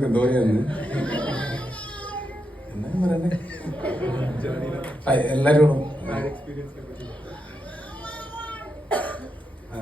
നമുക്ക് എന്തോ എന്ന് എന്നാ എല്ലാരോടും.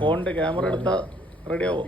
ഫോണിന്റെ ക്യാമറ എടുത്താ റെഡിയാവോ?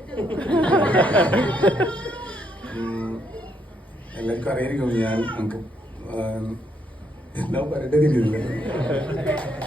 എല്ലാവർക്കും അറിയായിരിക്കും ഞാൻ നമുക്ക് എന്താ പറയേണ്ടതില്ല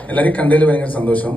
എല്ലാവരെയും കണ്ടതിൽ ഭയങ്കര സന്തോഷം.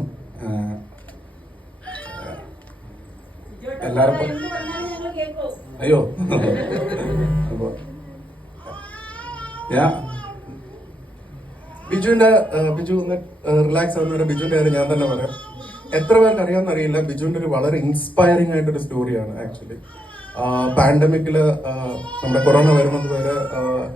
എല്ലാവരും അയ്യോ. അപ്പൊ ഞാൻ ബിജുവിന്റെ ബിജു ഒന്ന് റിലാക്സ് ആവുന്നവരെ ബിജുവിന്റെ കാര്യം ഞാൻ തന്നെ പറയാം. എത്ര പേർക്ക് അറിയാമെന്ന് അറിയില്ല. ബിജുവിന്റെ ഒരു വളരെ ഇൻസ്പയറിംഗ് ആയിട്ടൊരു സ്റ്റോറിയാണ് ആക്ച്വലി പാൻഡമിക്കിൽ നമ്മുടെ കൊറോണ വരുന്നത് വരെ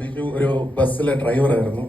ബിജു ഒരു ബസ്സിലെ ഡ്രൈവറായിരുന്നു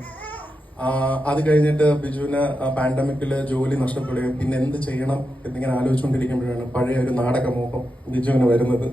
അത് കഴിഞ്ഞിട്ട് ബിജുവിന് പാൻഡമിക്കിൽ ജോലി നഷ്ടപ്പെടുകയും പിന്നെ എന്ത് ചെയ്യണം എന്നിങ്ങനെ ആലോചിച്ചുകൊണ്ടിരിക്കുമ്പോഴാണ് പഴയ ഒരു നാടകമോഹം ബിജുവിന് വരുന്നത്.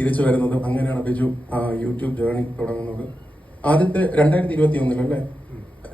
തിരിച്ചു വരുന്നത്. അങ്ങനെയാണ് ബിജു യൂട്യൂബ് ജേർണി തുടങ്ങുന്നത്. ആദ്യത്തെ രണ്ടായിരത്തി ഇരുപത്തി ഒന്നിലല്ലേ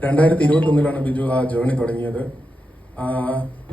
രണ്ടായിരത്തി ഇരുപത്തി ഒന്നിലാണ് ബിജു ആ ജേർണി തുടങ്ങിയത്.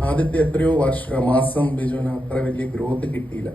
ആദ്യത്തെ എത്രയോ വർഷ മാസം ബിജുവിന് അത്ര വലിയ ഗ്രോത്ത് കിട്ടിയില്ല.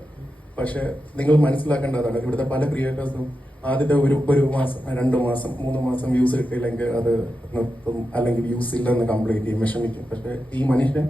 പക്ഷെ നിങ്ങൾ മനസ്സിലാക്കേണ്ടതാണ് ഇവിടുത്തെ പല ക്രിയേറ്റേഴ്സും ആദ്യത്തെ ഒരു ഒരു മാസം രണ്ട് മാസം മൂന്ന് മാസം വ്യൂസ് കിട്ടിയില്ലെങ്കിൽ അത് നിർത്തും അല്ലെങ്കിൽ വ്യൂസ് ഇല്ലെന്ന് കംപ്ലീറ്റ് ചെയ്യും വിഷമിക്കും. പക്ഷെ ഈ മനുഷ്യൻ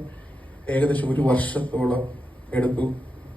ഏകദേശം ഒരു വർഷത്തോളം എടുത്തു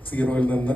സീറോയിൽ നിന്ന്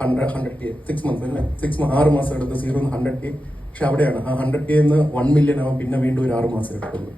hundred hundred K six months അല്ലേ? സിക്സ് ആറ് മാസം എടുത്ത് സീറോ ഹൺഡ്രഡ് കെ പക്ഷെ അവിടെയാണ്. ആ ഹൺഡ്രഡ് കെ നിന്ന് വൺ മില്യൺ ആവാൻ പിന്നെ വീണ്ടും ഒരു ആറ് മാസം എടുത്തുള്ളൂ.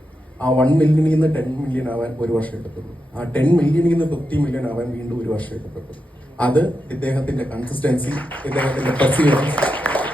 ആ വൺ മില്യണിൽ നിന്ന് ടെൻ മില്യൺ ആവാൻ ഒരു വർഷം എടുത്തുള്ളൂ. ആ ടെൻ മില്യണിൽ നിന്ന് ഫിഫ്റ്റി മില്യൺ ആവാൻ വീണ്ടും ഒരു വർഷം എടുത്തിട്ടുള്ളൂ അത് ഇദ്ദേഹത്തിന്റെ കൺസിസ്റ്റൻസി ഇദ്ദേഹത്തിന്റെ പെർസീവറൻസ്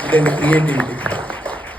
ഇദ്ദേഹത്തിന്റെ ക്രിയേറ്റിവിറ്റി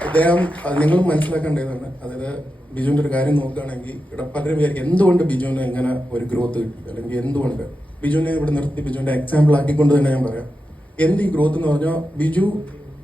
അദ്ദേഹം നിങ്ങൾ മനസ്സിലാക്കേണ്ടതാണ്. അതായത് ബിജുവിന്റെ ഒരു കാര്യം നോക്കുകയാണെങ്കിൽ ഇവിടെ പലരും വിചാരിക്കും എന്തുകൊണ്ട് ബിജുവിന് ഇങ്ങനെ ഒരു ഗ്രോത്ത് കിട്ടി? അല്ലെങ്കിൽ എന്തുകൊണ്ട്? ബിജുവിനെ ഇവിടെ നിർത്തി ബിജുവിന്റെ എക്സാമ്പിൾ ആക്കിക്കൊണ്ട് തന്നെ ഞാൻ പറയാം. എന്ത് ഈ ഗ്രോത്ത് എന്ന് പറഞ്ഞാൽ ബിജു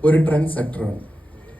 ഒരു ട്രെൻഡ് സെക്ടറാണ്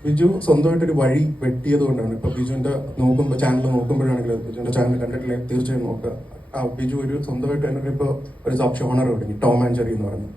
ബിജു സ്വന്തമായിട്ടൊരു വഴി വെട്ടിയത് കൊണ്ടാണ് ഇപ്പൊ ബിജുവിന്റെ നോക്കുമ്പോൾ ചാനൽ നോക്കുമ്പോഴാണെങ്കിലും ബിജുവിന്റെ ചാനൽ കണ്ടിട്ടില്ല? തീർച്ചയായും നോക്കുക. ആ ബിജു ഒരു സ്വന്തമായിട്ട് തന്നെ ഇപ്പോൾ ഒരു സബ് ഓണർ തുടങ്ങി. ടോം ആൻഡ് എന്ന് പറഞ്ഞു.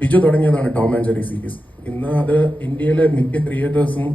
ബിജു തുടങ്ങിയതാണ് ടോം ആൻഡ് ജെറി സീരീസ് ഇന്ന് അത് ഇന്ത്യയിലെ മിക്ക ക്രിയേറ്റേഴ്സും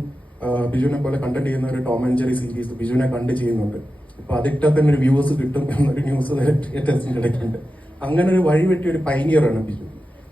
ബിജുവിനെ പോലെ കണ്ടന്റ് ചെയ്യുന്ന ഒരു ടോം ആൻഡ് ജെറി സീരീസ് ബിജുവിനെ കണ്ട് ചെയ്യുന്നുണ്ട്. അപ്പൊ അതിട്ടാൽ തന്നെ ഒരു വ്യൂവേഴ്സ് കിട്ടും എന്നൊരു ന്യൂസ് ക്രിയേറ്റേഴ്സിന്റെ ഇടയ്ക്കുണ്ട്. അങ്ങനെ ഒരു വഴി വെട്ടിയ ഒരു പൈനിയറാണ് ബിജു.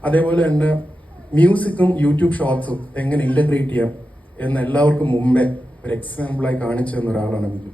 അതേപോലെ തന്നെ മ്യൂസിക്കും യൂട്യൂബ് ഷോർട്സും എങ്ങനെ ഇന്റഗ്രേറ്റ് ചെയ്യാം എന്ന് എല്ലാവർക്കും മുമ്പേ ഒരു എക്സാമ്പിളായി കാണിച്ചു തന്ന ഒരാളാണ് ബിജു.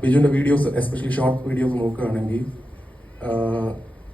ബിജുവിന്റെ വീഡിയോസ് എസ്പെഷ്യലി ഷോർട്ട് വീഡിയോസ് നോക്കുകയാണെങ്കിൽ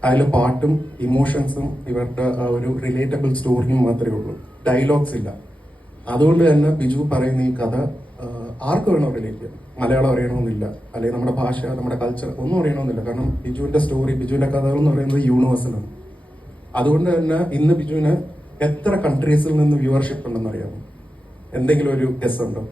അതിലെ പാട്ടും ഇമോഷൻസും ഇവരുടെ ഒരു റിലേറ്റബിൾ സ്റ്റോറിയും മാത്രമേ ഉള്ളൂ. ഡയലോഗ്സ് ഇല്ല. അതുകൊണ്ട് തന്നെ ബിജു പറയുന്ന ഈ കഥ ആർക്ക് വേണോ റിലേറ്റ് മലയാളം അറിയണമെന്നില്ല. അല്ലെങ്കിൽ നമ്മുടെ ഭാഷ നമ്മുടെ കൾച്ചർ ഒന്നും അറിയണമെന്നില്ല. കാരണം ബിജുവിന്റെ സ്റ്റോറി ബിജുവിന്റെ കഥകൾ എന്ന് പറയുന്നത് യൂണിവേഴ്സലാണ് അതുകൊണ്ട് തന്നെ ഇന്ന് ബിജുവിന് എത്ര കൺട്രീസിൽ നിന്ന് വ്യൂവർഷിപ്പ് ഉണ്ടെന്ന് അറിയാമോ? എന്തെങ്കിലും ഒരു ഗസ് ഉണ്ടോ?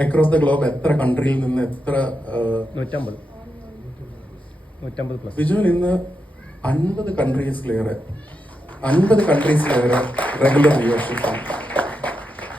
അക്രോസ് ദ ഗ്ലോബ് എത്ര കൺട്രിയിൽ നിന്ന് എത്ര ബിജുവിൻ ബിജുവിന് ഇന്ന് അൻപത് കൺട്രീസിലേറെ അൻപത് കൺട്രീസിലേറെ റെഗുലർ വ്യൂവർഷിപ്പ് ആണ്.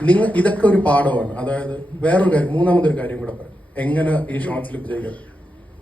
നിങ്ങൾ ഇതൊക്കെ ഒരു പാഠമാണ്. അതായത് വേറൊരു കാര്യം മൂന്നാമതൊരു കാര്യം കൂടെ പറയാം. എങ്ങനെ ഈ ഷോർട്ട് സ്ലിപ്പ്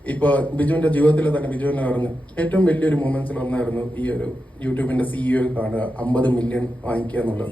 ചെയ്യുക ഇപ്പൊ ബിജുവിന്റെ ജീവിതത്തിൽ തന്നെ ബിജുവിനെ അറിഞ്ഞ് ഏറ്റവും വലിയൊരു മൊമെന്റ്സിൽ ഒന്നായിരുന്നു ഈ ഒരു യൂട്യൂബിന്റെ സിഇഒ കാണുക അമ്പത് മില്യൺ വാങ്ങിക്കുക എന്നുള്ളത്.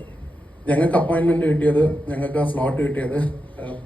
ഞങ്ങൾക്ക് അപ്പോയിന്റ്മെന്റ് കിട്ടിയത് ഞങ്ങൾക്ക് ആ സ്ലോട്ട് കിട്ടിയത്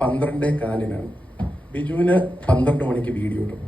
പന്ത്രണ്ടേ കാലിനാണ്. ബിജുവിന് പന്ത്രണ്ട് മണിക്ക് വീഡിയോ ഇടും.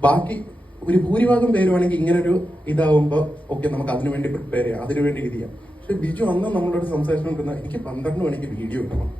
ബാക്കി ഒരു ഭൂരിഭാഗം പേരുവാണെങ്കിൽ ഇങ്ങനെ ഒരു ഇതാവുമ്പോൾ ഓക്കെ നമുക്ക് അതിനു വേണ്ടി പ്രിപ്പയർ ചെയ്യാം അതിനു വേണ്ടി ഇത് ചെയ്യാം. പക്ഷെ ബിജു അന്ന് നമ്മളോട് സംസാരിച്ചുകൊണ്ടിരുന്ന എനിക്ക് പന്ത്രണ്ട് മണിക്ക് വീഡിയോ ഇടണം.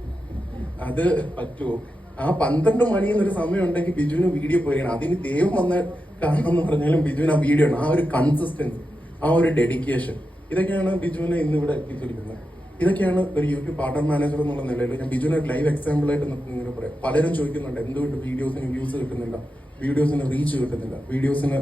അത് പറ്റുമോ ആ പന്ത്രണ്ട് മണി എന്നൊരു സമയം ഉണ്ടെങ്കിൽ ബിജുവിന് വീഡിയോ പോയാണ് അതിന് ദൈവം വന്ന് കാണണമെന്ന് പറഞ്ഞാലും ബിജുവിന് ആ വീഡിയോ ആണ് ആ ഒരു കൺസിസ്റ്റൻസ് ആ ഒരു ഡെഡിക്കേഷൻ ഇതൊക്കെയാണ് ബിജുവിനെ ഇന്ന് ഇവിടെ എത്തിച്ചിരിക്കുന്നത്. ഇതൊക്കെയാണ് ഒരു യൂട്യൂബ് പാർട്ണർ മാനേജർ എന്നുള്ള നിലയിൽ ഞാൻ ബിജുവിനെ ഒരു ലൈവ് എക്സാമ്പിൾ ആയിട്ട് ഇങ്ങനെ പറയാം. പലരും ചോദിക്കുന്നുണ്ട് എന്തുകൊണ്ട് വീഡിയോസിന് വ്യൂസ് കിട്ടുന്നില്ല? വീഡിയോസിന് റീച്ച് കിട്ടുന്നില്ല. വീഡിയോസിന്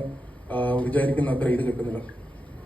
വിചാരിക്കുന്ന അത്ര ഇത് കിട്ടുന്നില്ല.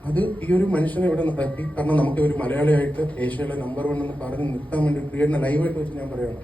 അത് ഈ ഒരു മനുഷ്യനെ ഇവിടെ നിർത്തി. കാരണം നമുക്ക് ഒരു മലയാളിയായിട്ട് ഏഷ്യയിലെ നമ്പർ വൺ എന്ന് പറഞ്ഞ് നിർത്താൻ വേണ്ടി ക്രിയേറ്റ് ലൈവായിട്ട് വെച്ച് ഞാൻ പറയുകയാണ്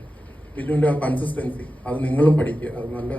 ബിജുവിന്റെ ആ കൺസിസ്റ്റൻസി അത് നിങ്ങളും പഠിക്കുക. അത് നല്ല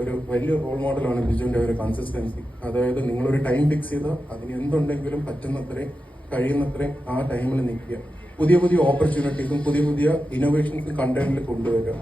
ഒരു വലിയ റോൾ മോഡലാണ് ബിജുവിന്റെ ഒരു കൺസിസ്റ്റൻസി അതായത് നിങ്ങളൊരു ടൈം ഫിക്സ് ചെയ്താൽ അതിന് എന്തുണ്ടെങ്കിലും പറ്റുന്നത്രയും കഴിയുന്നത്രയും ആ ടൈമിൽ നിൽക്കുക. പുതിയ പുതിയ ഓപ്പർച്യൂണിറ്റീസും പുതിയ പുതിയ ഇന്നോവേഷൻസും കണ്ടന്റിൽ കൊണ്ടുവരിക.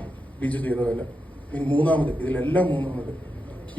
ബിജു ചെയ്ത പോലെ. മൂന്നാമത് ഇതിലെല്ലാം മൂന്നാമത്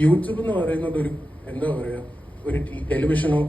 യൂട്യൂബ് എന്ന് പറയുന്നത് ഒരു എന്താ പറയുക ഒരു ടെലിവിഷനോ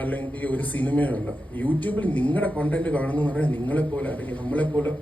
അല്ലെങ്കിൽ ഒരു സിനിമയോ അല്ല. യൂട്യൂബിൽ നിങ്ങളുടെ കണ്ടന്റ് കാണുന്ന പറഞ്ഞാൽ നിങ്ങളെപ്പോലെ അല്ലെങ്കിൽ നമ്മളെപ്പോലെ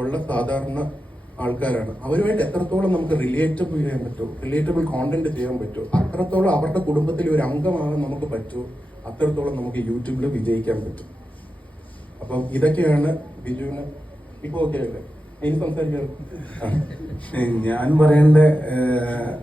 ഉള്ള സാധാരണ ആൾക്കാരാണ്. അവരുമായിട്ട് എത്രത്തോളം നമുക്ക് റിലേറ്റബിൾ ചെയ്യാൻ പറ്റുമോ റിലേറ്റബിൾ കോണ്ടന്റ് ചെയ്യാൻ പറ്റുമോ അത്രത്തോളം അവരുടെ കുടുംബത്തിൽ ഒരു അംഗമാകാൻ നമുക്ക് പറ്റുമോ അത്രത്തോളം നമുക്ക് യൂട്യൂബിൽ വിജയിക്കാൻ പറ്റും. അപ്പം ഇതൊക്കെയാണ് ബിജുവിന് ഇപ്പൊ ഓക്കെ അല്ലേ. ഞാൻ പറയേണ്ട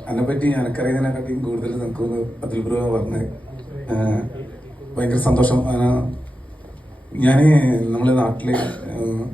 അതിനെ പറ്റി എനക്കറിയുന്നതിനെക്കാട്ടിയും കൂടുതൽ നിൽക്കുന്നത് അതിൽ ബ്രോ പറഞ്ഞത് ഭയങ്കര സന്തോഷം. ഞാൻ നമ്മളെ നാട്ടിലെ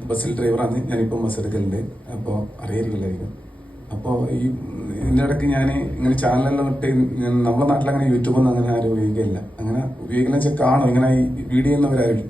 ബസ്സിൽ ഡ്രൈവറാണ് ഞാനിപ്പം ബസ് എടുക്കലുണ്ട് അപ്പോൾ അറിയായിരിക്കില്ലായിരിക്കും അപ്പോൾ ഈ ഇതിന്റെ ഇടയ്ക്ക് ഞാൻ ഇങ്ങനെ ചാനലെല്ലാം ഇട്ട് ഞാൻ നമ്മുടെ നാട്ടിൽ അങ്ങനെ യൂട്യൂബൊന്നും അങ്ങനെ ആരും ഉപയോഗിക്കില്ല അങ്ങനെ ഉപയോഗിക്കുന്ന വെച്ചാൽ കാണും. ഇങ്ങനെ ഈ വീഡിയോ ചെയ്യുന്നവരാരും.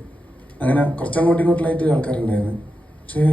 അങ്ങനെ കുറച്ചങ്ങോട്ടും ഇങ്ങോട്ടിലായിട്ട് ആൾക്കാരുണ്ടായിരുന്നു. പക്ഷേ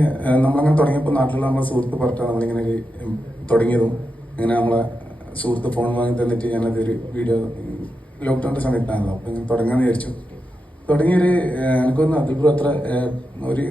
നമ്മളങ്ങനെ തുടങ്ങിയപ്പോൾ നാട്ടിലുള്ള നമ്മളെ സുഹൃത്ത് പറഞ്ഞാൽ നമ്മളിങ്ങനെ തുടങ്ങിയതും. ഇങ്ങനെ നമ്മളെ സുഹൃത്ത് ഫോൺ വാങ്ങി തന്നിട്ട് ഞാനതൊരു വീഡിയോ ലോക്ക്ഡൗണിന്റെ സമയത്താണല്ലോ. അപ്പോൾ ഇങ്ങനെ തുടങ്ങാമെന്ന് വിചാരിച്ചു. തുടങ്ങിയൊരു എനിക്കൊന്ന് അതിൽപ്പുറം അത്ര ഒരു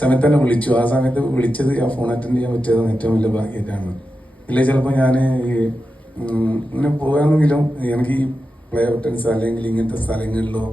സമയത്ത് തന്നെ വിളിച്ചു. ആ സമയത്ത് വിളിച്ചത് ആ ഫോൺ അറ്റൻഡ് ചെയ്യാൻ പറ്റിയത് ഏറ്റവും വലിയ ഭാഗ്യമായിട്ടാണ്. ഇല്ലേ ചിലപ്പോൾ ഞാൻ ഈ ഇങ്ങനെ പോയാണെങ്കിലും എനിക്ക് ഈ പ്ലേ ബട്ടൻസ് അല്ലെങ്കിൽ ഇങ്ങനത്തെ സ്ഥലങ്ങളിലോ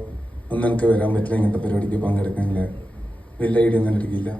ഒന്നും എനിക്ക് വരാൻ പറ്റില്ല ഇങ്ങനത്തെ പരിപാടിക്ക് പങ്കെടുക്കാനില്ല. വലിയ ഐഡിയ ഒന്നും എടുക്കില്ല.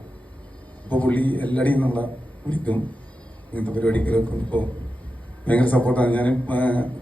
അപ്പോൾ പുള്ളി എല്ലാടെയും നിന്നുള്ള വിളിക്കും. ഇങ്ങനത്തെ പരിപാടികളൊക്കെ ഇപ്പോൾ ഭയങ്കര സപ്പോർട്ടാണ് ഞാൻ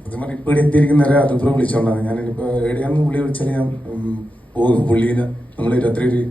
സത്യം പറഞ്ഞാൽ ഇപ്പോൾ എത്തിയിരിക്കുന്നവരെ അതിപ്പുറം വിളിച്ചോണ്ടാണ്. ഞാനിപ്പോൾ എവിടെയാണെന്ന് പുള്ളി വിളിച്ചാൽ ഞാൻ പോകും പുള്ളീനെ നമ്മൾ രാത്രി ഒരു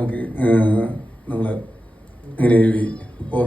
എനിക്ക് നമ്മൾ ഇങ്ങനെ ഇപ്പോൾ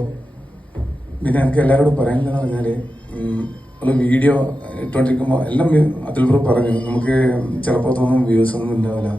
പിന്നെ എനിക്ക് എല്ലാവരോടും പറയാനില്ലെന്ന് പറഞ്ഞാൽ നമ്മൾ വീഡിയോ ഇട്ടുകൊണ്ടിരിക്കുമ്പോൾ എല്ലാം അതിൽ അതിൽപ്പുറം പറഞ്ഞു. നമുക്ക് ചിലപ്പോൾ തോന്നും വ്യൂസ് ഒന്നും ഉണ്ടാവില്ല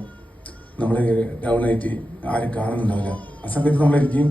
നമ്മൾ ഡൗൺ ആയിട്ട് ആരും കാണുന്നുണ്ടാവില്ല ആ സമയത്ത് നമ്മളിരിക്കും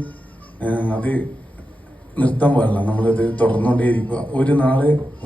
അത് നിർത്താൻ പാടില്ല. നമ്മളത് തുടർന്നുകൊണ്ടേയിരിക്കുക ഒരു നാൾ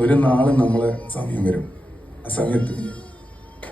ഒരു നാൾ നമ്മളെ സമയം വരും. ആ സമയത്ത്.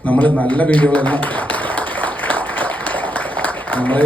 നമ്മൾ നല്ല വീഡിയോകളെല്ലാം നമ്മൾ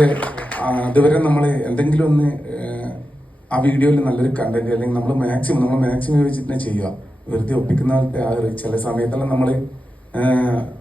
അതുവരെ നമ്മൾ എന്തെങ്കിലും ഒന്ന് ആ വീഡിയോയിൽ നല്ലൊരു കണ്ടന്റ് അല്ലെങ്കിൽ നമ്മൾ മാക്സിമം നമ്മൾ മാക്സിമം വെച്ചിട്ട് തന്നെ ചെയ്യുക. വെറുതെ ഒപ്പിക്കുന്ന ചില സമയത്തെല്ലാം നമ്മൾ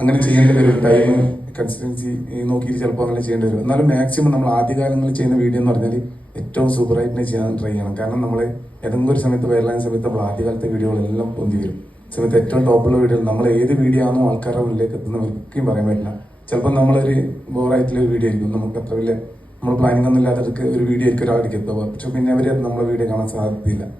അങ്ങനെ ചെയ്യേണ്ടി വരും. ടൈം കൺസിസ്റ്റൻസി നോക്കിയിട്ട് ചിലപ്പോൾ അങ്ങനെ ചെയ്യേണ്ടി വരും. എന്നാലും മാക്സിമം നമ്മൾ ആദ്യകാലങ്ങളിൽ ചെയ്യുന്ന വീഡിയോ എന്ന് പറഞ്ഞാൽ ഏറ്റവും സൂപ്പറായിട്ട് ചെയ്യാൻ ട്രൈ ചെയ്യണം. കാരണം നമ്മൾ ഏതെങ്കിലും ഒരു സമയത്ത് വൈറലായ സമയത്ത് നമ്മൾ ആദ്യകാലത്തെ വീഡിയോകളെല്ലാം പൊന്തി വരും. സമയത്ത് ഏറ്റവും ടോപ്പുള്ള വീഡിയോ നമ്മൾ ഏത് വീഡിയോ ആണോ ആൾക്കാരുടെ മുന്നിലേക്ക് എത്തുന്നവർക്കും പറയാൻ പറ്റില്ല. ചിലപ്പോൾ നമ്മളൊരു ബോറായിട്ടുള്ള ഒരു വീഡിയോ ആയിരിക്കും. നമുക്ക് അത്ര വലിയ നമ്മൾ പ്ലാനിംഗ് ഒന്നും ഇല്ലാത്തവർക്ക് ഒരു വീഡിയോ ആയിരിക്കും ഒരാൾക്ക് എത്തുക പക്ഷെ പിന്നെ അവർ നമ്മളെ വീഡിയോ കാണാൻ സാധ്യതയില്ല.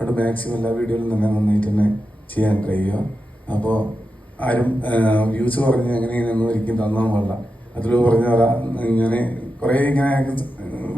അതുകൊണ്ട് മാക്സിമം എല്ലാ വീഡിയോയിലും തന്നെ നന്നായിട്ട് തന്നെ ചെയ്യാൻ ട്രൈ ചെയ്യുക. അപ്പോൾ ആരും വ്യൂസ് കുറഞ്ഞ് അങ്ങനെ ഇങ്ങനെയൊന്നും ഒരിക്കലും തന്നാൽ പാടില്ല. അതിൽ പറഞ്ഞ ഞാൻ കുറേ ഇങ്ങനെ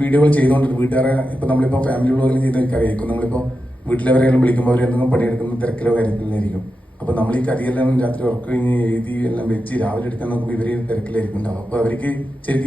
വീഡിയോകൾ ചെയ്തുകൊണ്ടിട്ട് വീട്ടുകാരെ ഇപ്പം നമ്മളിപ്പോൾ ഫാമിലി വ്ളോഗിൽ ചെയ്ത് അറിയാം നമ്മളിപ്പോൾ വീട്ടിലവരെല്ലാം വിളിക്കുമ്പോൾ അവരെന്തെങ്കിലും പണിയെടുക്കുന്ന തിരക്കിലോ കാര്യത്തിലായിരിക്കും അപ്പൊ നമ്മൾ ഈ കറിയെല്ലാം രാത്രി ഉറക്കം കഴിഞ്ഞ് എഴുതി എല്ലാം വെച്ച് രാവിലെ എടുക്കാൻ നോക്കുമ്പോൾ ഇവർ തിരക്കിലായിരിക്കും ഉണ്ടാവും അപ്പൊ അവർക്ക്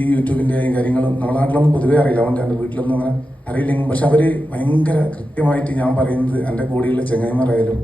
ഈ യൂട്യൂബിന്റെ കാര്യങ്ങളും നമ്മുടെ നാട്ടിലൊന്നും പൊതുവേ അറിയില്ല. എന്റെ വീട്ടിലൊന്നും അങ്ങനെ അറിയില്ലെങ്കിലും പക്ഷെ അവർ ഭയങ്കര കൃത്യമായിട്ട് ഞാൻ പറയുന്നത് എന്റെ കൂടെയുള്ള ചെങ്ങായിമാരായാലും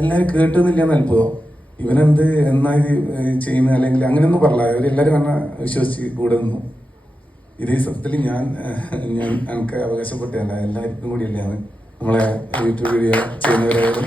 എല്ലാവരും കേട്ടുന്നില്ല എന്ന് അത്ഭുതം. ഇവനെന്ത് എന്നാ ഇത് ചെയ്യുന്നത് അല്ലെങ്കിൽ അങ്ങനെയൊന്നും പറഞ്ഞില്ല അവരെല്ലാവരും അങ്ങനെ വിശ്വസിച്ച് കൂടെ നിന്നു. ഇതേ സത്യത്തിൽ ഞാൻ ഞാൻ എനിക്ക് അവകാശപ്പെട്ടതല്ല. എല്ലാവർക്കും കൂടിയല്ലാണ് നമ്മളെ യൂട്യൂബ് വീഡിയോ ചെയ്യുന്നവരായാലും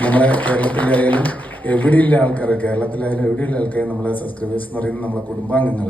നമ്മളെ കേരളത്തിലായാലും എവിടെയുള്ള ആൾക്കാർ കേരളത്തിലായാലും എവിടെയുള്ള ആൾക്കാർ നമ്മളെ സബ്സ്ക്രൈബേഴ്സ് എന്ന് പറയുന്നത് നമ്മളെ കുടുംബാംഗങ്ങൾ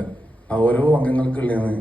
ആ ഓരോ അംഗങ്ങൾക്കുള്ളതാണ്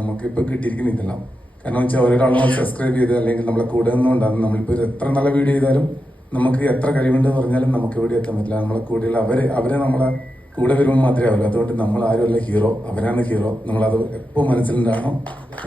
നമുക്ക് കിട്ടിയിരിക്കുന്ന ഇതെല്ലാം കാരണം വെച്ചാൽ ഓരോരാളും സബ്സ്ക്രൈബ് ചെയ്ത് അല്ലെങ്കിൽ നമ്മളെ കൂടെ നിന്നുകൊണ്ടാണ് നമ്മളിപ്പോൾ എത്ര നല്ല വീഡിയോ ചെയ്താലും നമുക്ക് എത്ര കഴിവുണ്ട് പറഞ്ഞാലും നമുക്ക് എവിടെ എത്താൻ പറ്റില്ല. നമ്മളെ കൂടെയുള്ള അവർ അവരെ നമ്മളെ കൂടെ വരുമ്പോൾ മാത്രമേ ആവുള്ളൂ. അതുകൊണ്ട് നമ്മൾ ആരുമല്ല ഹീറോ അവരാണ് ഹീറോ നമ്മളത് എപ്പോൾ മനസ്സിലുണ്ടാകണം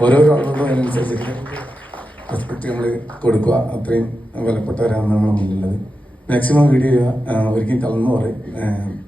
ഓരോരോ ആളുകളും അതിനനുസരിച്ചിട്ട് റെസ്പെക്ട് നമ്മൾ കൊടുക്കുക. അത്രയും വിലപ്പെട്ടവരാണ് നമ്മുടെ മുന്നിലുള്ളത്. മാക്സിമം വീഡിയോ ചെയ്യുക. ഒരിക്കലും തളർന്നു പറയും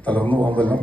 തളർന്നു പോകുമ്പോൾ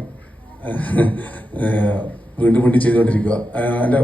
വീണ്ടും വീണ്ടും ചെയ്തുകൊണ്ടിരിക്കുക. എന്റെ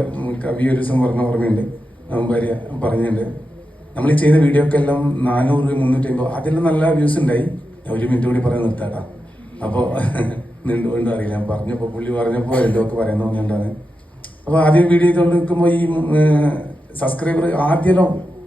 കവി ഒരു ദിവസം പറഞ്ഞ ഓർമ്മയുണ്ട്. ഭാര്യ പറഞ്ഞിട്ടുണ്ട്. നമ്മൾ ഈ ചെയ്ത വീഡിയോ ഒക്കെ എല്ലാം നാനൂറ് മുന്നൂറ്റി അമ്പത് അതെല്ലാം നല്ല വ്യൂസ് ഉണ്ടായി. ഒരു മിനിറ്റ് കൂടി പറയാൻ നിർത്താട്ടാ അപ്പോൾ നീണ്ടു അറിയില്ല. പറഞ്ഞപ്പോൾ പുള്ളി പറഞ്ഞപ്പോൾ എന്തോ ഒക്കെ തോന്നിയുണ്ടാണ് അപ്പൊ ആദ്യം വീഡിയോ ചെയ്തുകൊണ്ട് നിൽക്കുമ്പോൾ ഈ സബ്സ്ക്രൈബർ ആദ്യം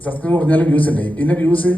സബ്സ്ക്രൈബർ കുറഞ്ഞാലും വ്യൂസ് ഉണ്ടായി പിന്നെ വ്യൂസ്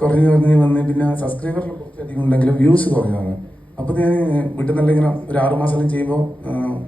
കുറഞ്ഞു കുറഞ്ഞ് വന്ന് പിന്നെ സബ്സ്ക്രൈബർ കുറച്ചധികം ഉണ്ടെങ്കിലും വ്യൂസ് കുറഞ്ഞതാണ് അപ്പോൾ ഞാൻ വീട്ടിൽ നല്ല ഇങ്ങനെ ഒരു ആറുമാസം ചെയ്യുമ്പോൾ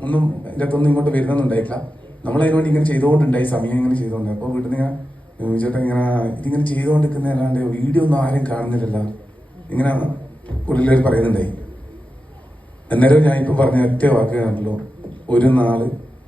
ഒന്നും എന്റെ അകത്തൊന്നും ഇങ്ങോട്ട് വരുന്നൊന്നുണ്ടായിട്ടില്ല നമ്മൾ അതിനുവേണ്ടി ഇങ്ങനെ ചെയ്തുകൊണ്ടുണ്ടായി സമയം ഇങ്ങനെ ചെയ്തുകൊണ്ട് അപ്പോൾ വീട്ടിൽ നിന്ന് ഞാൻ ചേട്ടാ ഇങ്ങനെ ഇതിങ്ങനെ ചെയ്തുകൊണ്ടിരിക്കുന്ന അല്ലാണ്ട് വീഡിയോ ഒന്നും ആരും കാണുന്നില്ലല്ലോ. ഇങ്ങനെ ഉള്ളിൽ പറയുന്നുണ്ടായി. അന്നേരം ഞാൻ ഇപ്പൊ പറഞ്ഞ ഒറ്റ വാക്കുകയാണല്ലോ ഒരു നാൾ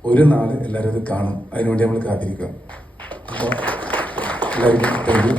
ഒരു നാൾ എല്ലാവരും അത് കാണും. അതിനുവേണ്ടി നമ്മൾ കാത്തിരിക്കുക. അപ്പോൾ എല്ലാവർക്കും താങ്ക് യു